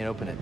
and open it.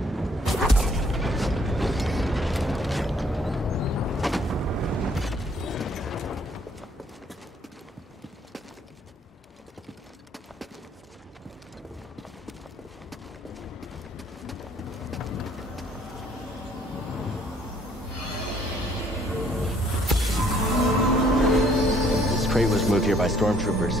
Crate was moved here by stormtroopers.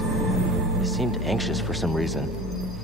They seemed anxious for some reason.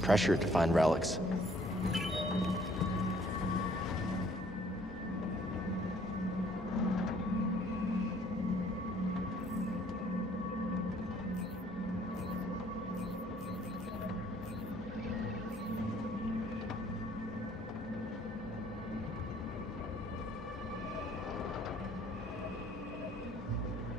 Pressured to find relics.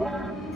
Música